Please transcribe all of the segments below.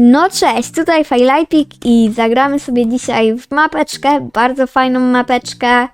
No cześć, tutaj Fajlajpik i zagramy sobie dzisiaj w mapeczkę, bardzo fajną mapeczkę.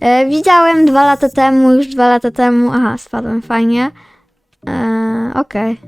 E, widziałem dwa lata temu, już dwa lata temu, aha, spadłem fajnie. E, Okej.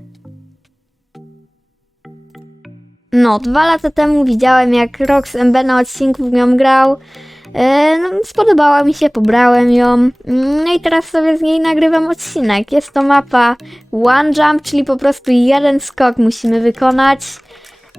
No, dwa lata temu widziałem jak Rox MB na odcinku w nią grał. E, no, spodobała mi się, pobrałem ją. No i teraz sobie z niej nagrywam odcinek. Jest to mapa One Jump, czyli po prostu jeden skok musimy wykonać.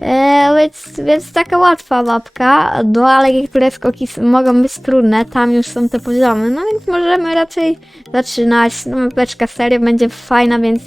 E, więc, więc taka łatwa mapka, no ale niektóre skoki mogą być trudne, tam już są te poziomy, no więc możemy raczej zaczynać. No mapeczka serio będzie fajna, więc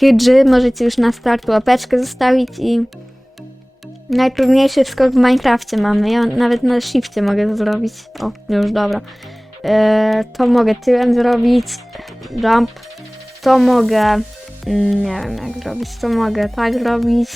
hydży możecie już na start łapeczkę zostawić i najtrudniejszy skok w Minecrafcie mamy. Ja nawet na shifcie mogę zrobić. O, już dobra. E, to mogę tyłem zrobić. Jump. To mogę. mm, Nie wiem jak zrobić. To mogę tak zrobić.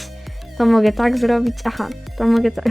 To mogę tak zrobić. Aha, to mogę tak.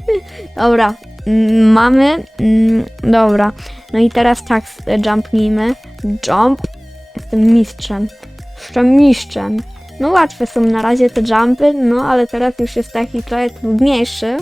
dobra. mm, Mamy. mm, Dobra. No i teraz tak jumpnijmy. Jump. Jestem mistrzem. Jestem mistrzem. No łatwe są na razie te jumpy, no ale teraz już jest taki trochę trudniejszy,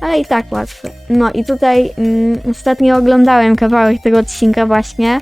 ale i tak łatwy. No i tutaj mm, ostatnio oglądałem kawałek tego odcinka właśnie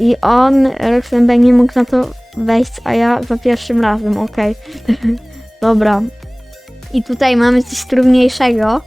i on, Roxanne nie mógł na to wejść, a ja za pierwszym razem, okej. Dobra. I tutaj mamy coś trudniejszego,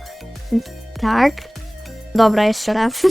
tak. Dobra, jeszcze raz.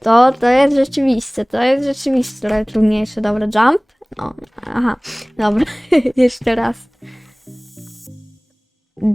To, to jest rzeczywiście, to jest rzeczywiście trochę trudniejsze. Dobra, jump. No, aha, dobra, jeszcze raz.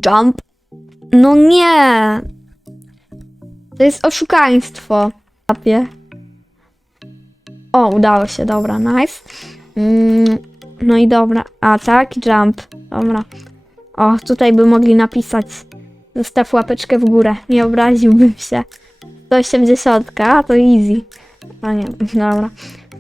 Jump. No nie! To jest oszukaństwo. Łapie. O, udało się, dobra, nice. Mm, no i dobra, atak, jump, dobra. O, tutaj by mogli napisać. Zostaw łapeczkę w górę, nie obraziłbym się. 180, a to easy. A nie, dobra.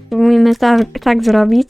Spróbujmy tak, tak zrobić.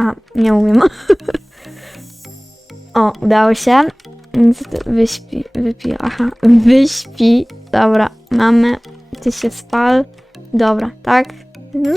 A, nie umiem. o, udało się. Wyśpi, wypi, aha, wyśpi. Dobra, mamy. Ty się spal. Dobra, tak. No,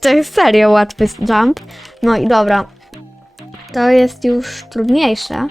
to jest serio łatwy jump. No i dobra. To jest już trudniejsze.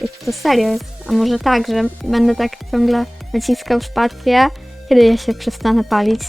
Jak to serio jest. A może tak, że będę tak ciągle naciskał spację, kiedy ja się przestanę palić.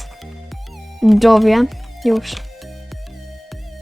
Jowie. Już.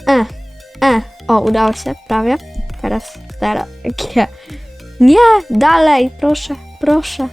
E, e. O, udało się, prawie. Teraz, teraz. Nie. Nie, dalej, proszę, proszę.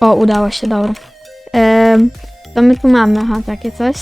O, udało się, dobra. Em, to my tu mamy, aha, takie coś.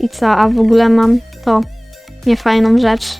I co, a w ogóle mam to niefajną rzecz.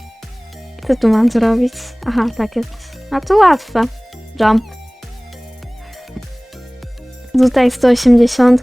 Co tu mam zrobić? Aha, takie coś. A to łatwe. Jump. Tutaj 180,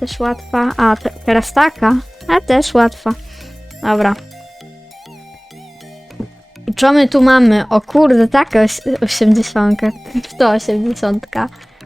też łatwa. A, te, teraz taka. A też łatwa. Dobra. Co my tu mamy? O kurde, taka oś- 80. 180.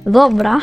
Dobra.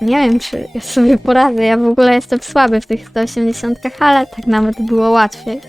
Nie wiem, czy ja sobie poradzę. Ja w ogóle jestem słaby w tych 180, ale tak nawet było łatwiej.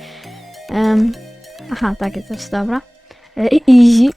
Ym, aha, takie coś, dobra. E, Easy.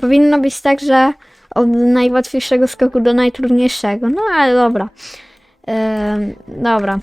Powinno być tak, że od najłatwiejszego skoku do najtrudniejszego. No ale dobra. Em, dobra.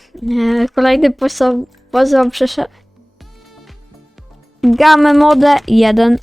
E, kolejny poziom, poziom przeszedł. Gamę modę 1.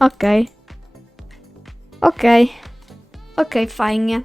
Okej. Okej. Okej, fajnie.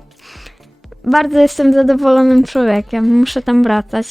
Bardzo jestem zadowolonym człowiekiem. Muszę tam wracać.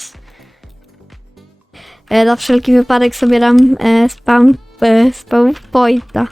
E, na wszelki wypadek sobie dam e, spam, e, spam pointa.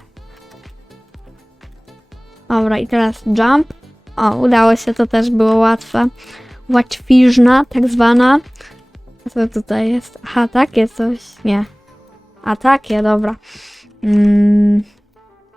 Dobra, i teraz jump. O, udało się, to też było łatwe. Łatwiżna, tak zwana. Co tutaj jest? Aha, takie coś. Nie. A takie, dobra. Mm,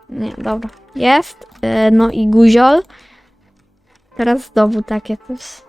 nie, dobra. Jest. E, no i guziol. Teraz znowu takie coś.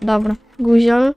Dobra, guziol.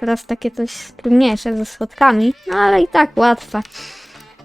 Teraz takie coś trudniejsze ze schodkami, no ale i tak łatwe.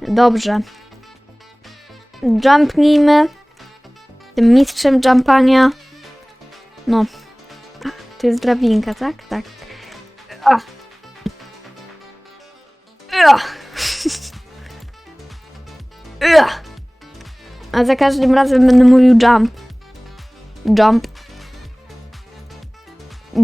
Dobrze. Jumpnijmy. Tym mistrzem jumpania. No. A, Tu jest drabinka, tak? Tak. A. A za każdym razem będę mówił jump. Jump.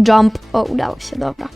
Jump. O, udało się, dobra.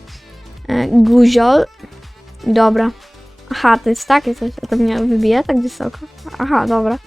E, Guziol. Dobra. Aha, to jest takie coś, a to mnie wybije tak wysoko. Aha, dobra.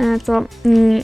E, to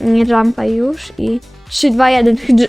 nie jumpaj już i 3, 2, 1. hdż.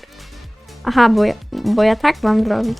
Aha, bo ja, bo ja tak mam zrobić.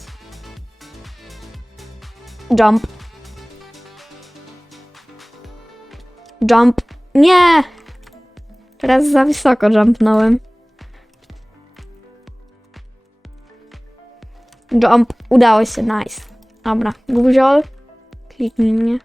Jump. Jump. Nie! Teraz za wysoko jumpnąłem. Jump. Udało się, nice. Dobra, guziol. Kliknij mnie.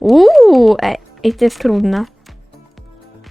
Uuu, ej, ej, to jest trudne.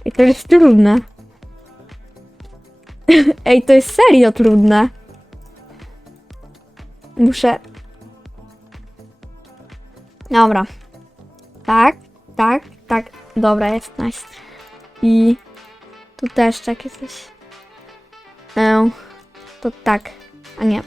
Ej, to jest trudne. ej, to jest serio trudne. Muszę... Dobra. Tak, tak, tak. Dobra, jest nice. I tu też takie coś. E, to tak, a nie.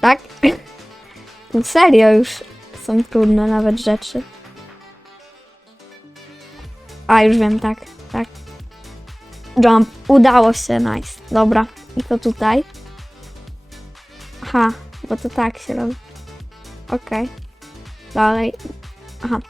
Tak? Tu serio już są trudne nawet rzeczy. A, już wiem, tak, tak. Jump. Udało się, nice. Dobra. I to tutaj. Aha, bo to tak się robi. Okej. Dalej. Aha.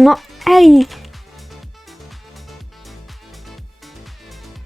No, ej!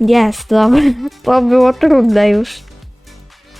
Jest, dobra. To było trudne już.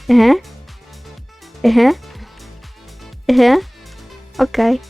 Mhm. Mhm. Mhm. Okej.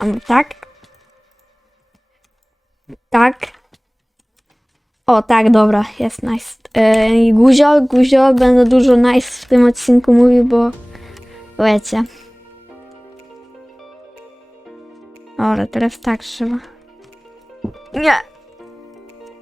Um, tak. Tak. O, tak, dobra, jest nice. Yy, guzio, guzio, będę dużo nice w tym odcinku mówił, bo wiecie. Dobra, teraz tak trzeba. Nie!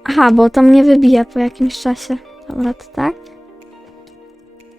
Aha, bo to mnie wybije po jakimś czasie. Dobra, to tak.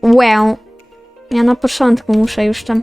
Wow. Ja na początku muszę już tam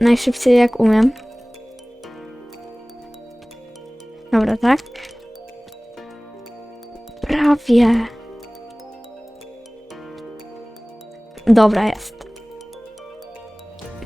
najszybciej jak umiem. Dobra, tak? Prawie. Dobra, jest.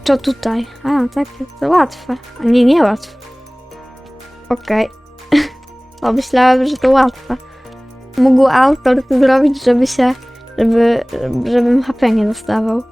Co tutaj? A, tak, to łatwe. A nie, nie łatwe. Okej. O, myślałem, że to łatwe. Mógł autor to zrobić, żeby się, żeby, żebym HP nie dostawał.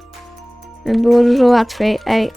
Było dużo łatwiej. Ej,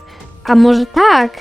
a może tak?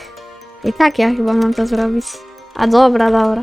I tak ja chyba mam to zrobić. A dobra, dobra.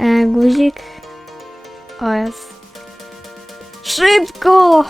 E, guzik. O, jest. Szybko!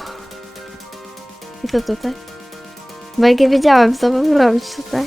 I co tutaj? Bo jak ja wiedziałem, co mam zrobić tutaj.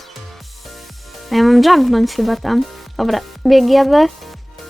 A ja mam jumpnąć chyba tam. Dobra, biegniemy.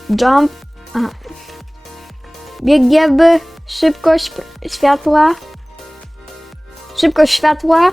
Jump. Aha. Szybkość światła. Szybkość światła.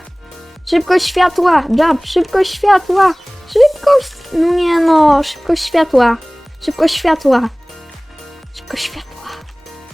Szybkość światła. Jump. Szybkość światła. Szybkość. Nie no. Szybkość światła. Szybkość światła. Szybkość światła.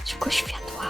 Szybkość światła.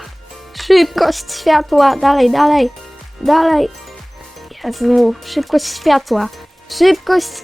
Szybkość światła. Dalej, dalej. Dalej. Szybkość światła. Szybkość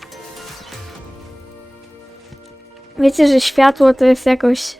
Wiecie, że światło to jest jakoś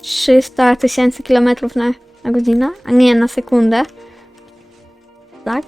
300 tysięcy kilometrów na, na godzinę? A nie, na sekundę. Tak?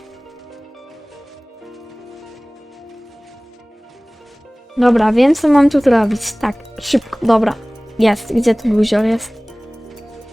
Dobra, wiem co mam tu zrobić. Tak, szybko, dobra. Jest, gdzie tu guzior jest?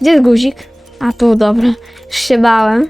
Gdzie jest guzik? A tu, dobra. Już się bałem,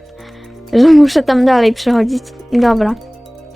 że muszę tam dalej przechodzić. I dobra.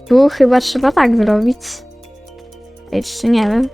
Tu chyba trzeba tak zrobić. Jeszcze nie wiem.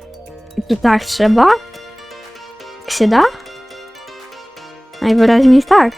I tu tak trzeba? Jak się da? Najwyraźniej tak.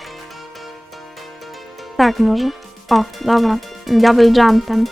Tak może. O, dobra. Double jumpem.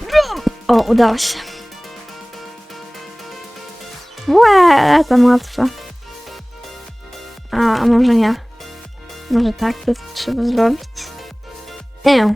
Jump! O, udało się. Łe, tam łatwe. A, a może nie. Może tak to trzeba zrobić? Nie.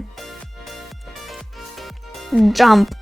Jump.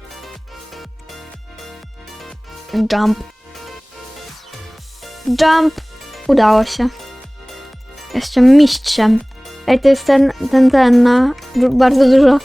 Jump. Jump. Udało się. Jestem mistrzem. Ej, to jest ten, ten, ten na bardzo dużo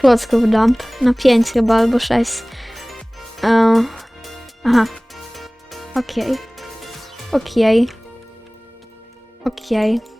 klocków jump. Na 5 chyba, albo 6. E, aha. Okej. Okej. Okej.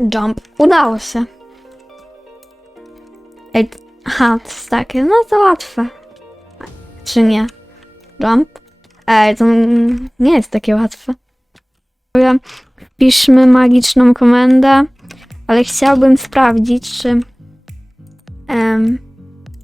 Jump. Udało się. Ej, aha, to jest takie, no to łatwe. Czy nie? Jump? Ej, to nie jest takie łatwe. Wpiszmy magiczną komendę, ale chciałbym sprawdzić, czy em,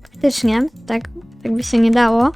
faktycznie tak, tak by się nie dało.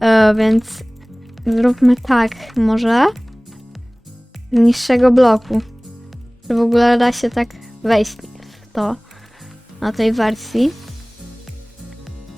E, więc zróbmy tak może z niższego bloku. W ogóle da się tak wejść w to na tej wersji.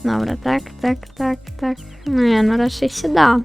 Dobra, tak, tak, tak, tak. No nie, no raczej się da.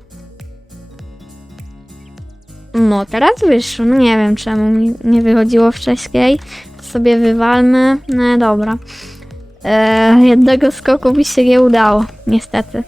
No, teraz wyszło. No nie wiem czemu mi nie wychodziło wcześniej. Sobie wywalmy. No dobra. E, jednego skoku mi się nie udało, niestety.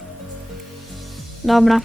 Dobra.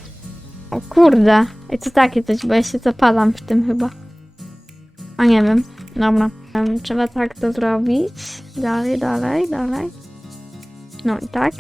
O kurde. I co takie coś, bo ja się zapalam w tym chyba. A nie wiem. Dobra. Trzeba tak to zrobić. Dalej, dalej, dalej. No i tak.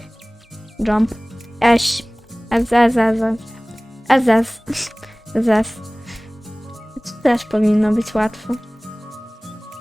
Jump. Eś. Ez, ez, ez, ez. Ez, ez. To też powinno być łatwo.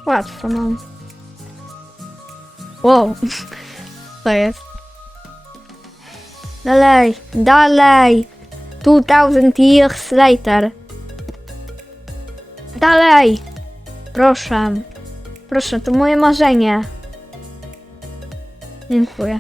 Łatwo mam. Wow. To jest. Dalej, dalej. 2000 years later. Dalej. Proszę. Proszę, to moje marzenie. Dziękuję.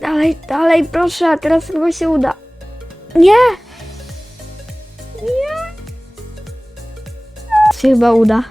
Dalej, dalej, proszę, teraz chyba się uda. Nie! Nie! Się chyba uda.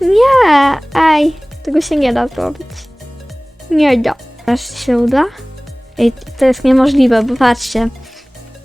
Nie! Ej, tego się nie da zrobić. Nie da. Teraz się uda? Ej, to jest niemożliwe, bo patrzcie.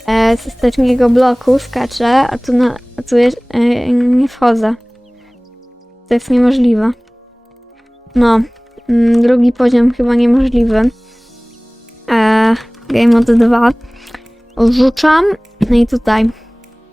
E, z ostatniego bloku skaczę, a tu, na, a tu jest, e, nie wchodzę. To jest niemożliwe. No, mm, drugi poziom chyba niemożliwy. E, game mode 2. Odrzucam. No i tutaj.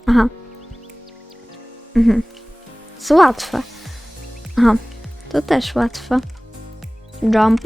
Aha. Mhm. To łatwe. Aha. To też łatwe. Jump.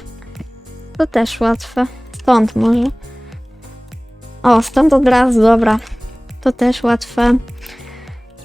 To też łatwe. Stąd może. O, stąd od razu, dobra. To też łatwe.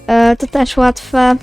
E, to też łatwe.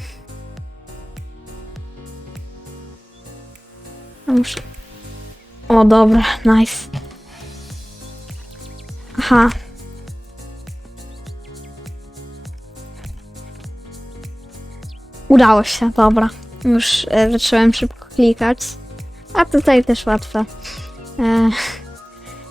Muszę... O, dobra, nice. Aha. Udało się, dobra. Już e, zacząłem szybko klikać. A tutaj też łatwe. E,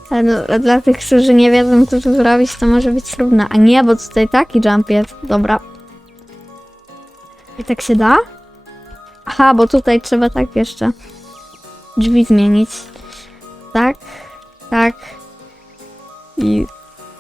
ale no, dla tych, którzy nie wiedzą, co tu zrobić, to może być trudne. A nie, bo tutaj taki jump jest. Dobra. I tak się da? Aha, bo tutaj trzeba tak jeszcze drzwi zmienić. Tak, tak. I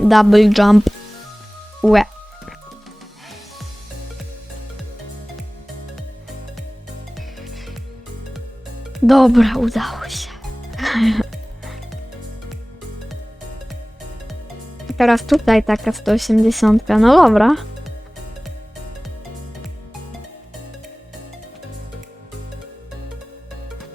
double jump. Łe. Dobra, udało się. Teraz tutaj taka 180. No dobra.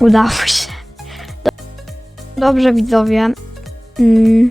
Udało się. Do- Dobrze, widzowie. Mm.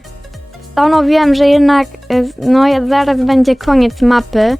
Postanowiłem, że jednak y, no zaraz będzie koniec mapy,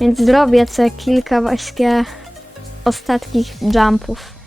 więc zrobię co kilka właśnie ostatnich jumpów.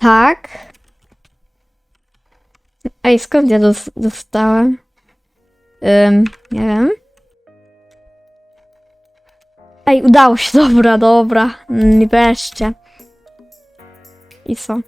Tak. Ej, skąd ja dos- dostałem? Ym, nie wiem. Ej, udało się, dobra, dobra. Mm, Wreszcie. I co?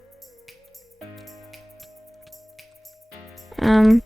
Um,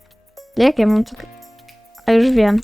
jak ja mam to... A już wiem.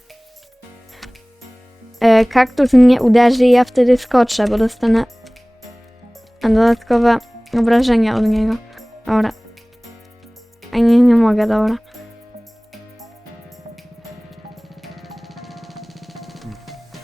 E, kaktus mnie uderzy i ja wtedy skoczę, bo dostanę dodatkowe obrażenia od niego. Dobra. A nie, nie mogę, dobra.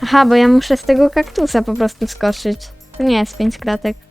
Aha, bo ja muszę z tego kaktusa po prostu skoczyć. To nie jest pięć kratek.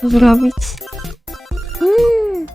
To zrobić? Mm,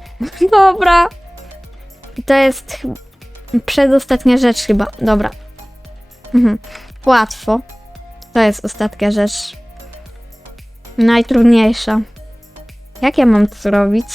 dobra. To jest. Przedostatnia rzecz chyba. Dobra. Mhm. Łatwo. To jest ostatnia rzecz. Najtrudniejsza. Jak ja mam to zrobić?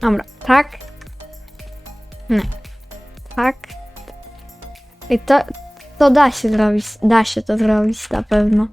Dobra, tak. Nie. Tak. I to, to da się zrobić. Da się to zrobić na pewno.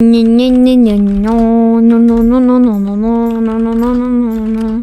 Nie, nie, nie, nie, no, no, no, no, no, no, no, no, no, no, no, no, no, no.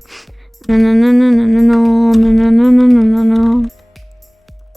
No, no, no, no, no, no, no, no, no, no, no, no, no.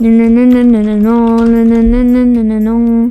No, no, no, no, no, no, no, no, no, no, no, no, no, no.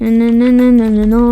No, no, no, no, no, no, no, no, no,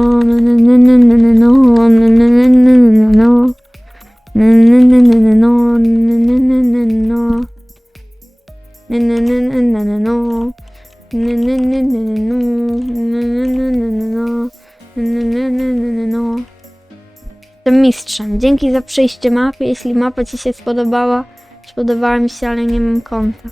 Jestem mistrzem. Dzięki za przejście mapy. Jeśli mapa Ci się spodobała, spodobała mi się, ale nie mam konta.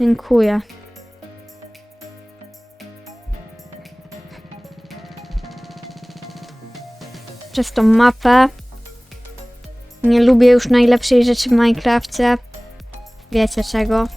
Dziękuję. Przez tą mapę. Nie lubię już najlepszej rzeczy w Minecrafcie. Wiecie czego?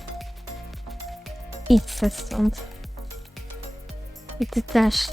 Idź se stąd. I ty też.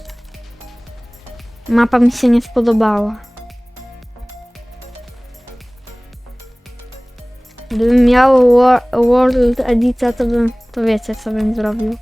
Mapa mi się nie spodobała. Gdybym miał Wo- World Edita, to bym, to wiecie co bym zrobił.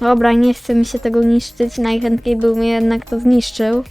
Dobra, nie chce mi się tego niszczyć, najchętniej bym jednak to zniszczył.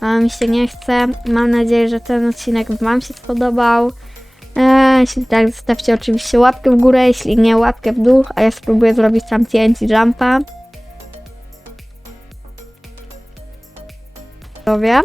A mi się nie chce. Mam nadzieję, że ten odcinek Wam się spodobał. Jeśli tak, zostawcie oczywiście łapkę w górę, jeśli nie łapkę w dół, a ja spróbuję zrobić tam TNT Jumpa. Zdrowia.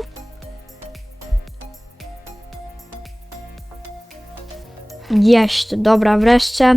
Jeść, dobra, wreszcie.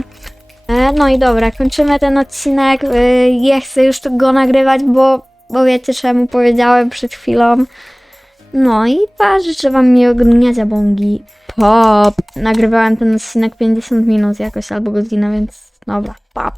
E, no i dobra, kończymy ten odcinek. E, nie chcę już go nagrywać, bo, bo wiecie czemu powiedziałem przed chwilą. No i pa, życzę wam miłego dnia, zabągi. Pop! Nagrywałem ten odcinek 50 minut jakoś, albo godzinę, więc dobra, pop.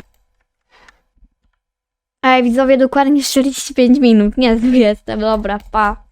Ej, widzowie, dokładnie 45 minut, nie jestem, dobra, pa.